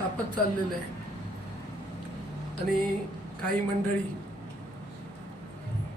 तापत चाललेलं आहे. आणि काही मंडळी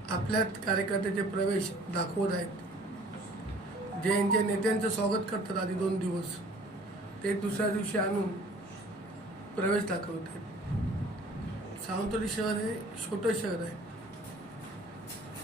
आपल्याच कार्यकर्त्याचे प्रवेश दाखवत आहेत. जे यांच्या नेत्यांचं स्वागत करतात आधी दोन दिवस ते दुसऱ्या दिवशी आणून प्रवेश दाखवत आहेत. सावंतवाडी शहर हे छोटं शहर आहे.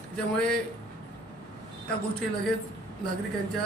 त्याच्यामुळे त्या गोष्टी लगेच नागरिकांच्या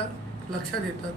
लक्षात येतात.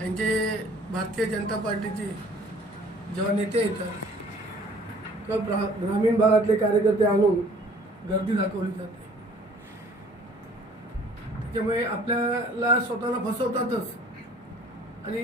यांचे भारतीय जनता पार्टीचे जेव्हा नेते येतात तेव्हा ग्रामीण भागातले कार्यकर्ते आणून गर्दी दाखवली जाते. त्याच्यामुळे आपल्याला स्वतःला फसवतातच आणि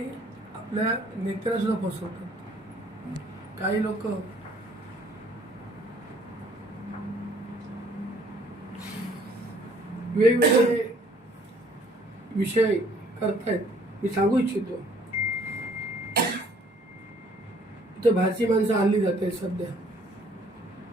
आपल्या नेत्याला सुद्धा फसवतात. काही लोक वेगवेगळे विषय करतायत. मी सांगू इच्छितो. इथं बाहेरची माणसं आणली जात आहेत सध्या.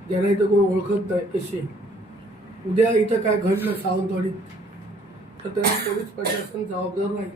ज्यांना इथं कोण ओळखत नाही तसे उद्या इथं काय घडलं सावंतवाडीत तर त्याला पोलीस प्रशासन जबाबदार नाही.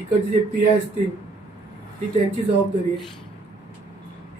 इकडचे जे पी आय असतील ही त्यांची जबाबदारी आहे.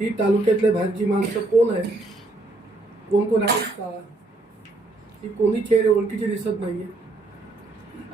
ही तालुक्यातल्या बाहेरची माणसं कोण आहे कोण कोण आहेत? का ही कोणी चेहरे ओळखीचे दिसत नाहीये.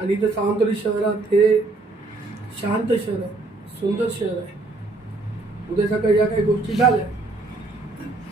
आणि इथं सावंतवाडी शहरात हे शांत शहर आहे सुंदर शहर आहे. उद्या सकाळी ज्या काही गोष्टी झाल्या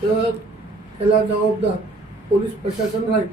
तर त्याला जबाबदार पोलीस प्रशासन राहील.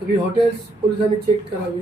सगळी हॉटेल्स पोलिसांनी चेक करावी.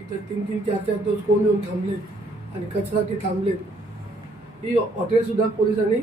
इथं तीन तीन चार चार दिवस कोण येऊन थांबलेत आणि कचरासाठी थांबलेत ही हॉटेलसुद्धा पोलिसांनी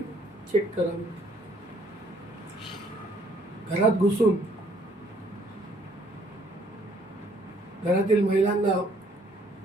चेक करावी. घरात घुसून घरातील महिलांना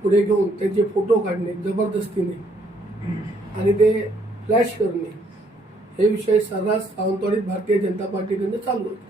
पुढे घेऊन त्यांचे फोटो काढणे जबरदस्तीने आणि ते फ्लॅश करणे. हे विषय सर्रास सावंतवाडीत भारतीय जनता पार्टीकडनं चालू होते.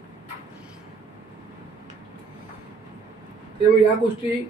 त्यामुळे या गोष्टी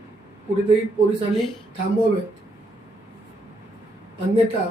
कुठेतरी पोलिसांनी थांबवाव्यात. अन्यथा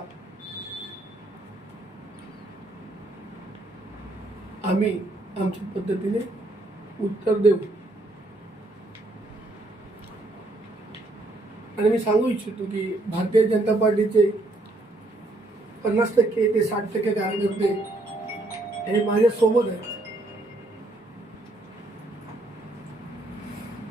आम्ही आमच्या पद्धतीने उत्तर देऊ. आणि मी सांगू इच्छितो की भारतीय जनता पार्टीचे पन्नास टक्के ते साठ टक्के कार्यकर्ते हे माझ्या सोबत आहेत.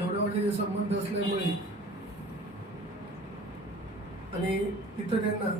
एवढ्या वर्षाचे संबंध असल्यामुळे आणि तिथं त्यांना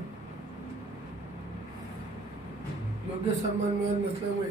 योग्य सन्मान मिळत नसल्यामुळे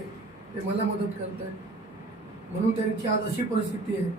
ते मला मदत करत आहेत म्हणून त्यांची आज अशी परिस्थिती आहे.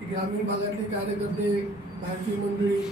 की ग्रामीण भागातले कार्यकर्ते बाहेरची मंडळी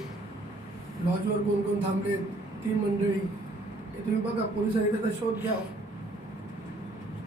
लॉजवर कोण कोण थांबलेत ती मंडळी हे तुम्ही बघा पोलिसांनी त्याचा शोध घ्यावा.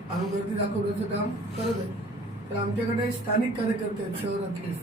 आणि गर्दी दाखवण्याचं काम करत आहे. तर आमच्याकडे स्थानिक कार्यकर्ते आहेत शहरातले.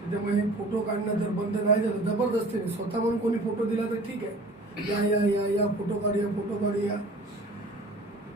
त्याच्यामुळे हे फोटो काढणं जर बंद नाही झालं जबरदस्तीने. स्वतः म्हणून कोणी फोटो दिला तर ठीक आहे. या या या या फोटो काढूया फोटो काढूया.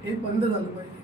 हे बंद झालं पाहिजे.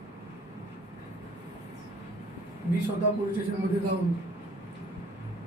मी स्वतः पोलीस स्टेशनमध्ये जाऊन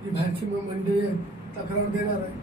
जी बाहेरची मंडळी आहे तक्रार देणार आहे.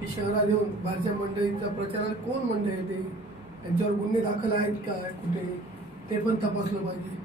की शहरात येऊन बाहेरच्या मंडळींचा प्रचारात कोण मंडळी आहे ते? गुन्हे दाखल आहेत का? कुठे? ते पण तपासलं पाहिजे.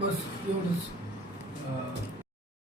बस एवढंच.